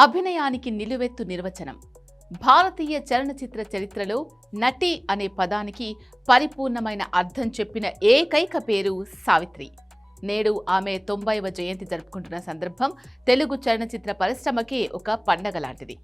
అభినయానికి నిలువెత్తు నిర్వచనం. భారతీయ చలనచిత్ర చరిత్రలో నటి అనే పదానికి పరిపూర్ణమైన అర్థం చెప్పిన ఏకైక పేరు సావిత్రి. నేడు ఆమె తొంభైవ జయంతి జరుపుకుంటున్న సందర్భం తెలుగు చలనచిత్ర పరిశ్రమకే ఒక పండగ లాంటిది.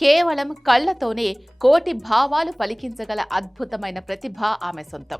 కేవలం కళ్ళతోనే కోటి భావాలు పలికించగల అద్భుతమైన ప్రతిభ ఆమె సొంతం.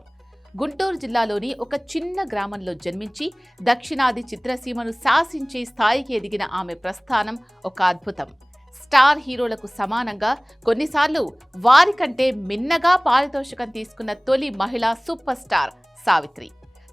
గుంటూరు జిల్లాలోని ఒక చిన్న గ్రామంలో జన్మించి దక్షిణాది చిత్రసీమను శాసించే స్థాయికి ఎదిగిన ఆమె ప్రస్థానం ఒక అద్భుతం. స్టార్ హీరోలకు సమానంగా కొన్నిసార్లు వారికంటే మిన్నగా పారితోషికం తీసుకున్న తొలి మహిళా సూపర్ స్టార్ సావిత్రి.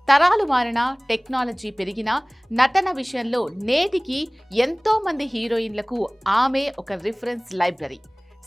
తరాలు మారినా టెక్నాలజీ పెరిగినా నటన విషయంలో నేటికి ఎంతో మంది హీరోయిన్లకు ఆమె ఒక రిఫరెన్స్ లైబ్రరీ.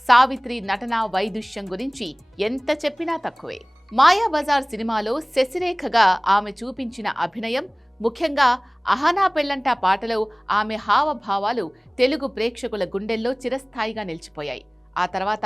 సావిత్రి నటన వైదుష్యం గురించి ఎంత చెప్పినా తక్కువే. మాయాబజార్ సినిమాలో శశిరేఖగా ఆమె చూపించిన అభినయం ముఖ్యంగా అహనా పెళ్ళంట పాటలో ఆమె హావభావాలు తెలుగు ప్రేక్షకుల గుండెల్లో చిరస్థాయిగా నిలిచిపోయాయి. ఆ తర్వాత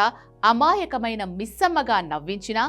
అమాయకమైన మిస్సమ్మగా నవ్వించిన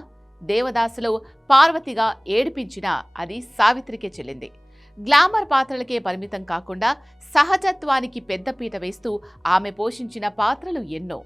దేవదాసులో పార్వతిగా ఏడిపించినా అది సావిత్రికే చెల్లింది. గ్లామర్ పాత్రలకే పరిమితం కాకుండా సహజత్వానికి పెద్దపీట వేస్తూ ఆమె పోషించిన పాత్రలు ఎన్నో.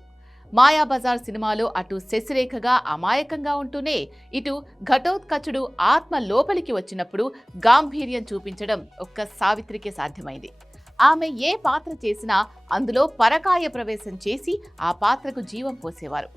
మాయాబజార్ సినిమాలో అటు శశిరేఖగా అమాయకంగా ఉంటూనే ఇటు ఘటోత్కచుడు ఆత్మ లోపలికి వచ్చినప్పుడు గాంభీర్యం చూపించడం ఒక్క సావిత్రికే సాధ్యమైంది. ఆమె ఏ పాత్ర చేసినా అందులో పరకాయ ప్రవేశం చేసి ఆ పాత్రకు జీవం పోసేవారు.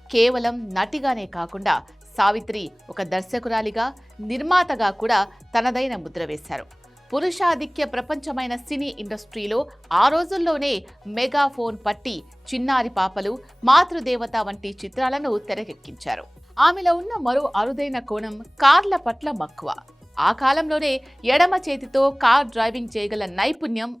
కేవలం నటిగానే కాకుండా సావిత్రి ఒక దర్శకురాలిగా నిర్మాతగా కూడా తనదైన ముద్ర వేశారు. పురుషాధిక్య ప్రపంచమైన సినీ ఇండస్ట్రీలో ఆ రోజుల్లోనే మెగాఫోన్ పట్టి చిన్నారి పాపలు మాతృదేవత వంటి చిత్రాలను తెరకెక్కించారు. ఆమెలో ఉన్న మరో అరుదైన కోణం కార్ల పట్ల మక్కువ. ఆ కాలంలోనే ఎడమ చేతితో కార్ డ్రైవింగ్ చేయగల నైపుణ్యం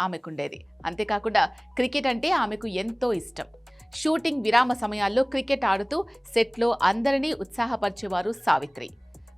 ఆమెకుండేది. అంతేకాకుండా క్రికెట్ అంటే ఆమెకు ఎంతో ఇష్టం. షూటింగ్ విరామ సమయాల్లో క్రికెట్ ఆడుతూ సెట్లో అందరినీ ఉత్సాహపరిచేవారు సావిత్రి.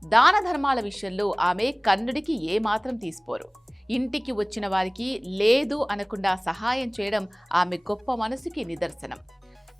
దాన ధర్మాల విషయంలో ఆమె కన్నుడికి ఏమాత్రం తీసిపోరు. ఇంటికి వచ్చిన వారికి లేదు అనకుండా సహాయం చేయడం ఆమె గొప్ప మనసుకి నిదర్శనం.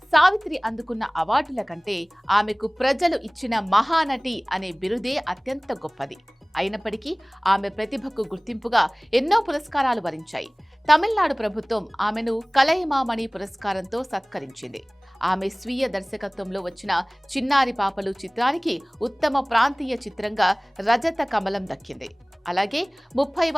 సావిత్రి అందుకున్న అవార్డుల కంటే ఆమెకు ప్రజలు ఇచ్చిన మహానటి అనే బిరుదే అత్యంత గొప్పది. అయినప్పటికీ ఆమె ప్రతిభకు గుర్తింపుగా ఎన్నో పురస్కారాలు వరించాయి. తమిళనాడు ప్రభుత్వం ఆమెను కలైమామణి పురస్కారంతో సత్కరించింది. ఆమె స్వీయ దర్శకత్వంలో వచ్చిన చిన్నారి పాపలు చిత్రానికి ఉత్తమ ప్రాంతీయ చిత్రంగా రజత కమలం దక్కింది. అలాగే ముప్పైవ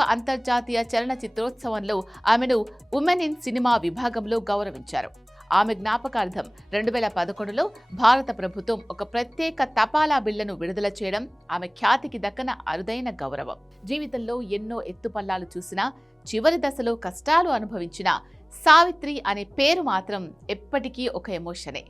అంతర్జాతీయ చలన చిత్రోత్సవంలో ఆమెను ఉమెన్ ఇన్ సినిమా విభాగంలో గౌరవించారు. ఆమె జ్ఞాపకార్థం రెండు వేల పదకొండులో భారత ప్రభుత్వం ఒక ప్రత్యేక తపాలా బిళ్ళను విడుదల చేయడం ఆమె ఖ్యాతికి దక్కన అరుదైన గౌరవం. జీవితంలో ఎన్నో ఎత్తుపల్లాలు చూసినా చివరి దశలో కష్టాలు అనుభవించిన సావిత్రి అనే పేరు మాత్రం ఎప్పటికీ ఒక ఎమోషనే.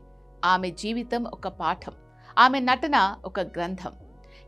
ఆమె జీవితం ఒక పాఠం. ఆమె నటన ఒక గ్రంథం.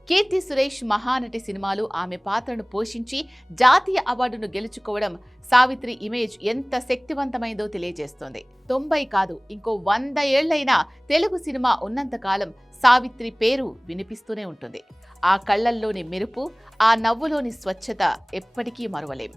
కీర్తి సురేష్ మహానటి సినిమాలు ఆమె పాత్రను పోషించి జాతీయ అవార్డును గెలుచుకోవడం సావిత్రి ఇమేజ్ ఎంత శక్తివంతమైందో తెలియజేస్తోంది. తొంభై కాదు ఇంకో వంద ఏళ్ళైనా తెలుగు సినిమా ఉన్నంతకాలం సావిత్రి పేరు వినిపిస్తూనే ఉంటుంది. ఆ కళ్ళల్లోని మెరుపు ఆ నవ్వులోని స్వచ్ఛత ఎప్పటికీ మరువలేం.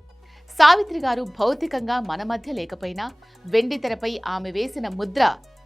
సావిత్రి గారు భౌతికంగా మన మధ్య లేకపోయినా వెండి తెరపై ఆమె వేసిన ముద్ర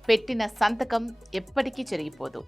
పెట్టిన సంతకం ఎప్పటికీ చెరిగిపోదు.